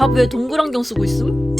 밥 왜 동글 안경 쓰고 있음?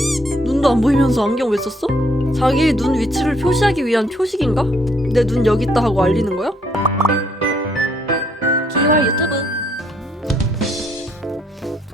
눈도 안 보이면서 안경 왜 썼어? 자기 눈 위치를 표시하기 위한 표식인가? 내 눈 여기 있다 하고 알리는 거야? 기화 유튜브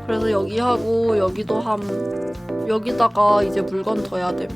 그래서 여기 하고 여기도 함 여기다가 이제 물건 둬야 됨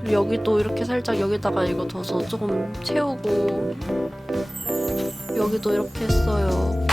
그리고 여기도 이렇게 살짝 여기다가 이거 둬서 조금 채우고 여기도 이렇게 했어요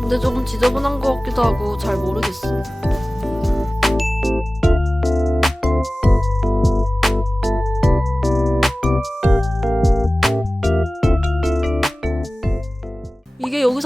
근데 조금 지저분한 것 같기도 하고 잘 모르겠어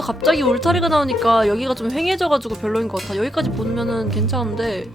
갑자기 울타리가 나오니까 여기가 좀 휑해져가지고 별로인 것 같아. 여기까지 보면은 괜찮은데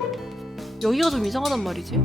여기가 좀 이상하단 말이지.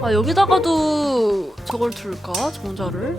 아 여기다가도 저걸 둘까? 정자를?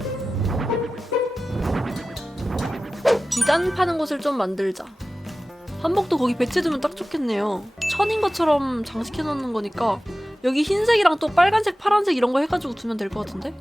비단 파는 곳을 좀 만들자. 한복도 거기 배치두면 딱 좋겠네요. 천인 것처럼 장식해 놓는 거니까 여기 흰색이랑 또 빨간색, 파란색 이런 거 해가지고 두면 될 것 같은데?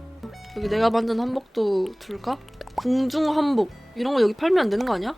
여기 내가 만든 한복도 둘까? 궁중 한복 이런 거 여기 팔면 안 되는 거 아니야?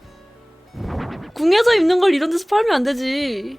궁에서 입는 걸 이런 데서 팔면 안 되지.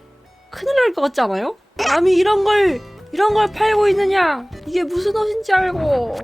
큰일 날 것 같지 않아요? 남이 이런 걸 이런 걸 팔고 있느냐? 이게 무슨 옷인지 알고.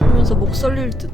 하면서 목 설릴 듯.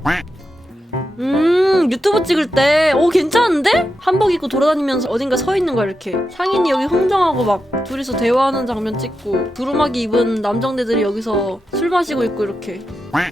음 유튜브 찍을 때 오 괜찮은데? 한복 입고 돌아다니면서 어딘가 서 있는 거야 이렇게 상인이 여기 흥정하고 막 둘이서 대화하는 장면 찍고 두루마기 입은 남정네들이 여기서 술 마시고 있고 이렇게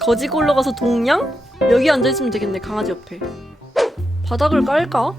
거지 골러 가서 동양? 여기 앉아있으면 되겠네 강아지 옆에 바닥을 깔까?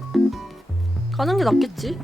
까는 게 낫겠지?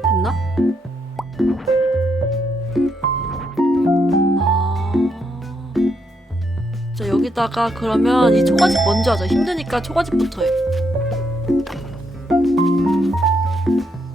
됐나? 아... 자 여기다가 그러면 이 초가집 먼저 하자. 힘드니까 초가집부터 해.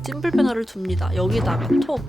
찜플 패널을 둡니다. 여기다가 톡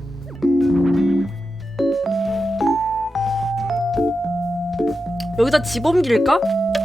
여기다 집 옮길까?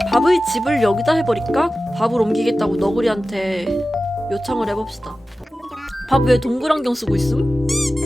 밥의 집을 여기다 해버릴까? 밥을 옮기겠다고 너구리한테 요청을 해봅시다. 밥 왜 동글 안경 쓰고 있음?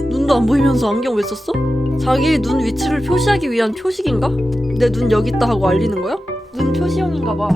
눈도 안 보이면서 안경 왜 썼어? 자기 눈 위치를 표시하기 위한 표식인가? 내 눈 여기 있다 하고 알리는 거야? 눈 표시용인가 봐.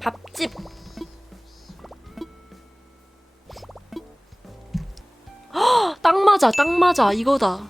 밥집. 헉, 딱 맞아, 딱 맞아. 이거다.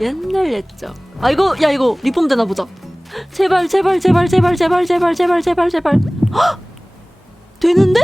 옛날 옛적. 아 이거 야 이거 리폼 되나 보자. 제발 제발 제발 제발 제발 제발 제발 제발 제발. 헉! 되는데?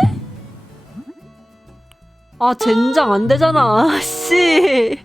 아 젠장 안 되잖아. 씨.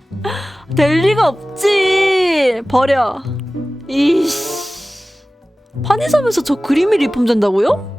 될 리가 없지. 버려. 이씨. 판이섬에서 저 그림이 리폼 된다고요?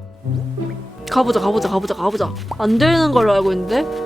가보자 가보자 가보자 가보자. 안 되는 걸로 알고 있는데.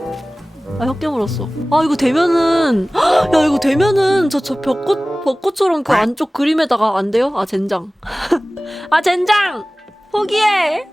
아 혁개 물었어. 아 이거 되면은 헉, 야 이거 되면은 저 저 벚꽃 벚꽃처럼 그 안쪽 그림에다가 안 돼요? 아 젠장. 아 젠장. 포기해.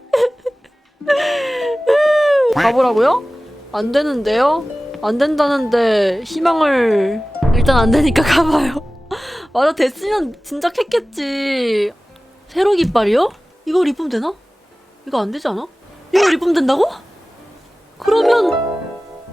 가보라고요? 안 되는데요? 안 된다는데 희망을 일단 안 되니까 가봐요. 맞아 됐으면 진짜 캤겠지. 세로 깃발이요? 이거 리폼 되나? 이거 안 되지 않아? 이거 리폼 된다고? 그러면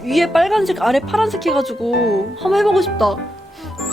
위에 빨간색 아래 파란색 해가지고 한번 해보고 싶다.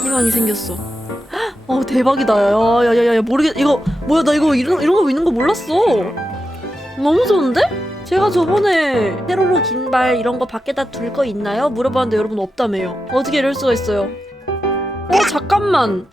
희망이 생겼어. 어 대박이다. 야야야야 모르겠 이거 뭐야 나 이거 이런 이런 거 있는 거 몰랐어. 너무 좋은데? 제가 저번에 세로로 긴 발 이런 거 밖에다 둘 거 있나요? 물어봤는데 여러분 없다며요. 어떻게 이럴 수가 있어요? 어 잠깐만.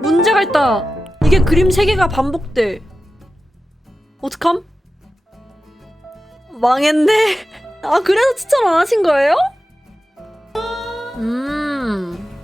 문제가 있다. 이게 그림 세 개가 반복돼. 어떡함? 망했네 아 그래서 추천 안 하신 거예요? 음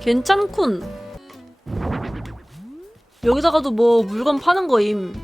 괜찮군 여기다가도 뭐 물건 파는 거임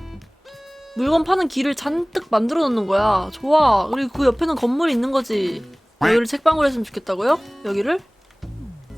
물건 파는 길을 잔뜩 만들어 놓는 거야 좋아 그리고 그 옆에는 건물이 있는 거지 여기를 책방으로 했으면 좋겠다고요? 여기를?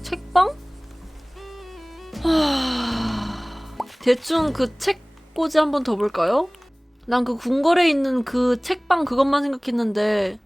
책방? 하... 대충 그 책 꽂이 한 번 더 볼까요? 난 그 궁궐에 있는 그 책방 그것만 생각했는데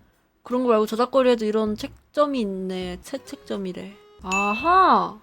그런 거 말고 저작거리에도 이런 책점이 있네. 채책점이래. 아하.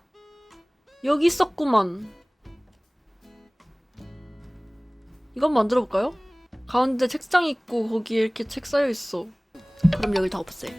여기 있었구만. 이건 만들어 볼까요? 가운데 책상 있고 거기에 이렇게 책 쌓여 있어. 그럼 여기 다 없애.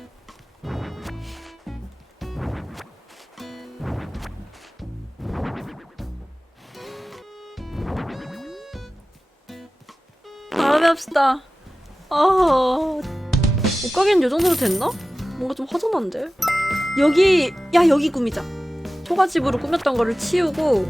합시다. 아, 옷가게는 요 정도로 됐나? 뭔가 좀 허전한데? 여기, 야, 여기 꾸미자. 초가집으로 꾸몄던 거를 치우고,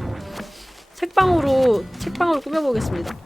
책방으로, 책방으로 꾸며보겠습니다.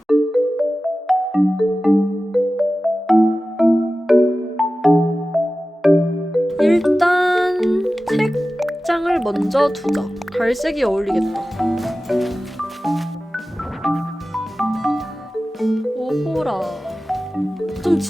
일단, 책장을 먼저 두자. 갈색이 어울리겠다.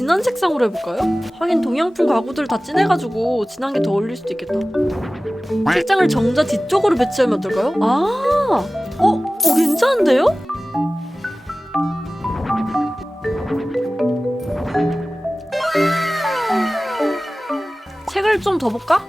진한 색상으로 해볼까요? 하긴 동양풍 가구들 다 진해가지고 진한 게 더 어울릴 수도 있겠다. 책장을 정자 뒤쪽으로 배치하면 어떨까요? 아, 어, 어 괜찮은데요? 책을 좀 더 볼까?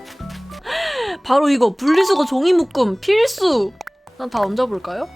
바로 이거 분리수거 종이 묶음 필수. 난 다 얹어볼까요?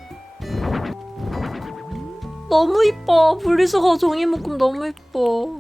너무 이뻐. 분리수거 종이 묶음 너무 이뻐.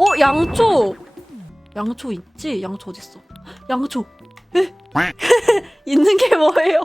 어 양초. 양초 있지? 양초 어딨어? 양초. 에? 있는 게 뭐예요?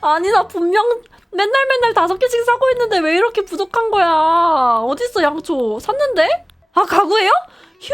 아니 나 분명 맨날 맨날 다섯 개씩 사고 있는데 왜 이렇게 부족한 거야? 어딨어 양초? 샀는데? 아 가구예요? 휴!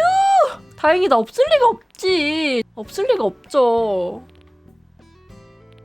다행이다. 없을 리가 없지. 없을 리가 없죠.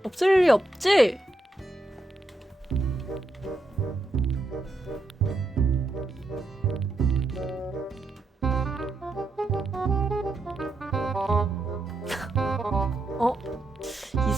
없을 리 없지?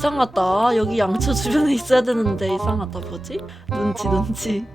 이상하다. 여기 양초 주변에 있어야 되는데 이상하다. 뭐지? 눈치 눈치.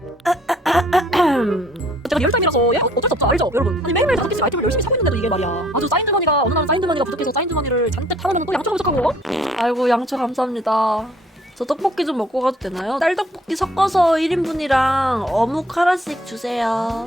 제가 리얼타임이라서 예? 어쩔 수 없죠 알죠 여러분 아니 매일매일 다섯 개씩 아이템을 열심히 사고 있는데도 이게 말이야 아주 사인 주머니가 어느 날은 사인 주머니가 부족해서 사인 주머니를 잔뜩 털어놓으면 또 양초가 부족하고 아이고 양초 감사합니다 저 떡볶이 좀 먹고 가도 되나요? 쌀떡볶이 섞어서 1인분이랑 어묵 하나씩 주세요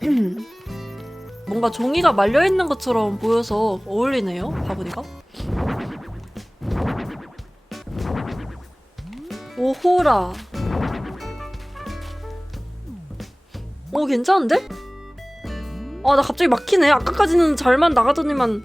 뭔가 종이가 말려있는 것처럼 보여서 어울리네요 바구니가 오호라 오 괜찮은데? 아 나 갑자기 막히네 아까까지는 잘만 나가더니만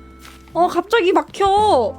어 갑자기 막혀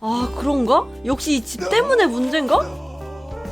아 그런가? 역시 이 집 때문에 문제인가?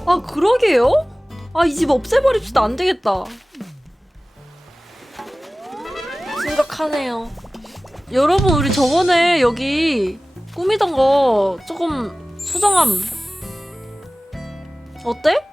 아 그러게요? 아 이 집 없애버립시다 안 되겠다 심각하네요 여러분 우리 저번에 여기 꾸미던 거 조금 수정함 어때?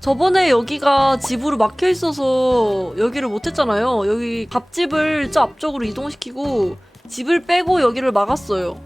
저번에 여기가 집으로 막혀 있어서 여기를 못 했잖아요. 여기 밥집을 저 앞쪽으로 이동시키고 집을 빼고 여기를 막았어요.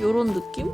요런 느낌?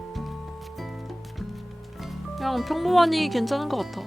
그냥 평범하니 괜찮은 것 같아.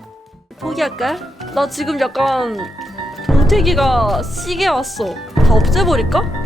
포기할까? 나 지금 약간 동태기가 시게 왔어. 다 없애버릴까?